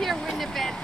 here wouldn't have been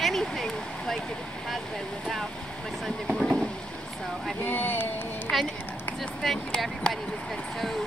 anything like it has been without my Sunday morning ministers. So I mean, Yay. and just thank you to everybody who's been so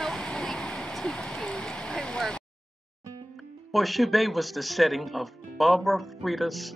helpfully teaching my work. Horseshoe Bay was the setting of Barbara Frida's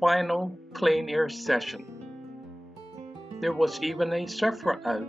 final plein air session. There was even a surfer out.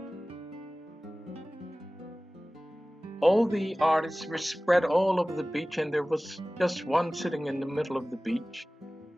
All the artists were spread all over the beach, and there was just one sitting in the middle of the beach.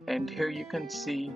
And here you can see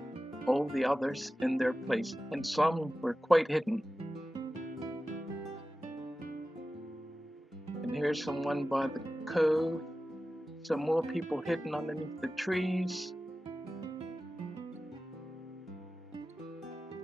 all the others in their place, and some were quite hidden. And here's someone by the cove, some more people hidden underneath the trees.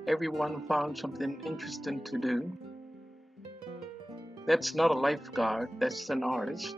Everyone found something interesting to do. That's not a lifeguard, that's an artist.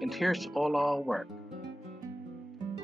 And here's all our work.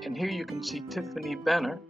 And here you can see Tiffany Benner,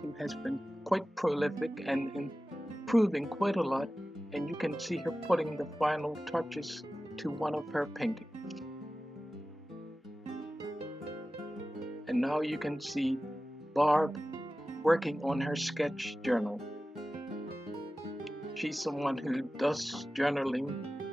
who has been quite prolific and improving quite a lot. And you can see her putting the final touches to one of her paintings. And now you can see Barb working on her sketch journal. She's someone who does journaling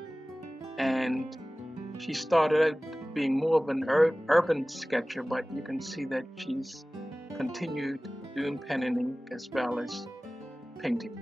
and she started out being more of an ur- urban sketcher, but you can see that she's continued doing pen and ink as well as painting.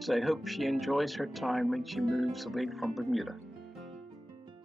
So I hope she enjoys her time when she moves away from Bermuda.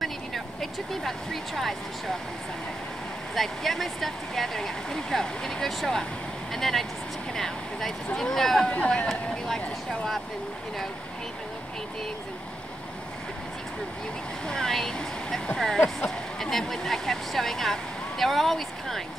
Many of you know, it took me about three tries to show up on Sunday. Because I'd get my stuff together and I'm going to go, I'm going to go show up. And then I just chicken out because I just didn't know what it was going to be like to show up and, you know, paint my little paintings. And the critiques were really kind at first. and then when I kept showing up, they were always kind.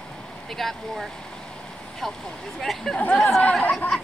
They got more helpful, is what I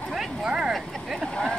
Good word. Good word.